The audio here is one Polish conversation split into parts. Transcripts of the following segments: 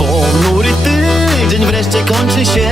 Ponury tydzień wreszcie kończy się.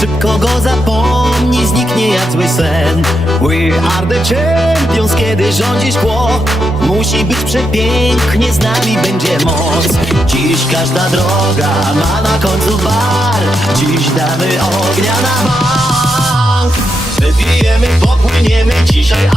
Szybko go zapomnij, zniknie jak zły sen. We are the champions, kiedy rządzi szkło Musi być przepięknie, z nami będzie moc. Dziś każda droga ma na końcu bar. Dziś damy ognia na bank. Wypijemy, popłyniemy dzisiaj,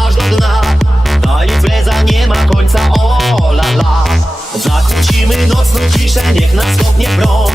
Nocną ciszę, niech nas kopnie prąd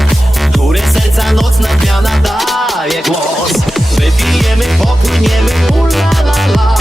Które serca nocna piana daje głos. Wypijemy, popłyniemy, ula la la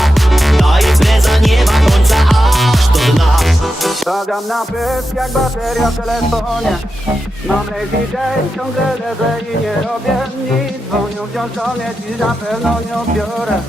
Ta impreza nie ma końca, aż do dna. Stawiam na pysk jak bateria w telefonie. Mam lazy day, ciągle leżę i nie robię nic Dzwonią wciąż do mnie, dziś na pewno nie odbiorę.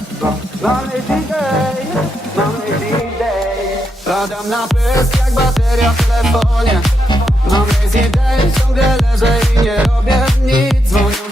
Mam lazy day, mam lazy day Stawiam na pysk jak bateria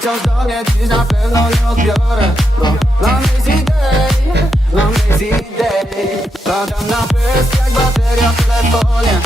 wciąż do mnie, dziś na pewno nie odbiorę. Bo Mam lazy day, mam lazy day. Stawiam na pysk jak bateria w telefonie.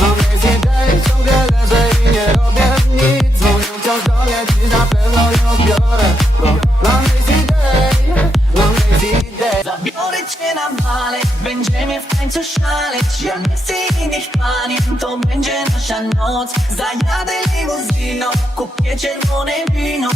Mam lazy day, ciągle leżę i nie robię nic. Dzwonią wciąż do mnie, dziś na pewno nie odbiorę. Bo Mam lazy day, mam lazy day. Zabiorę cię na balet, będziemy w tańcu szaleć. Ja nie chcę innych panien, to będzie nasza noc. Zajadę limuzyną, kupię czerwone wino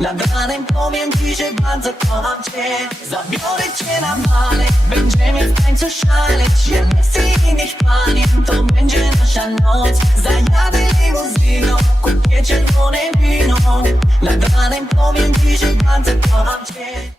Nad ranem powiem ci, że bardzo kocham cię. Zabiorę cię na balet, będziemy w tańcu szaleć. Ja nie chcę innych panien, to będzie nasza noc. Zajadę limuzyną, kupię czerwone wino Nad ranem powiem ci, że bardzo kocham cię